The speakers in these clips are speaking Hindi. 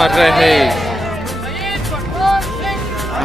अमर रहे।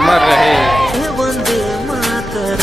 मर रहे। वंदे मातर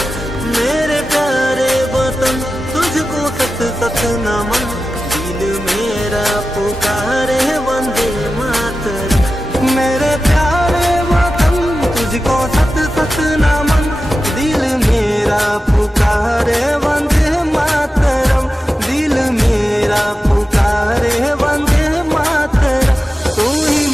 मेरे प्यारे वतन, तुझको सत सत नमन, दिल मेरा पुकारे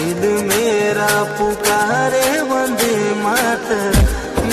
दिल मेरा पुकारे, वंदे मातर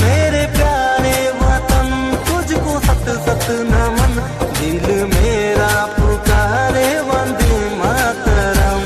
मेरे प्यारे वतन, तुझको सत सत नमन। दिल मेरा पुकारे, वंदे मातरम।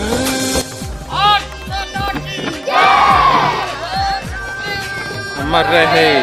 अमर रहे,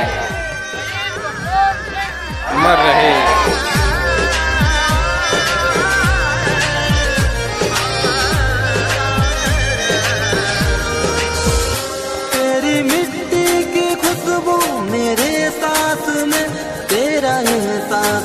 मर रहे।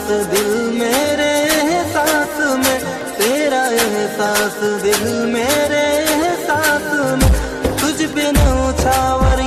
एहसास दिल मेरे एहसास में तेरा एहसास दिल मेरे एहसास में। तुझ बिन नौछावर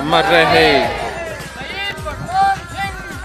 अमर रहे।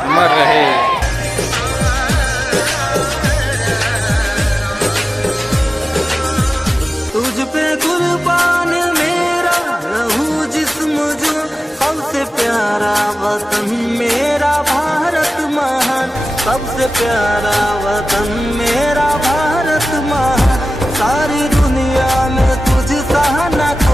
अमर रहे। तुझ पे कुर्बान मेरा रहूँ जिस्म जो, सबसे प्यारा वतन मेरा, भारत महान, सबसे प्यारा वतन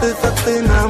सत सत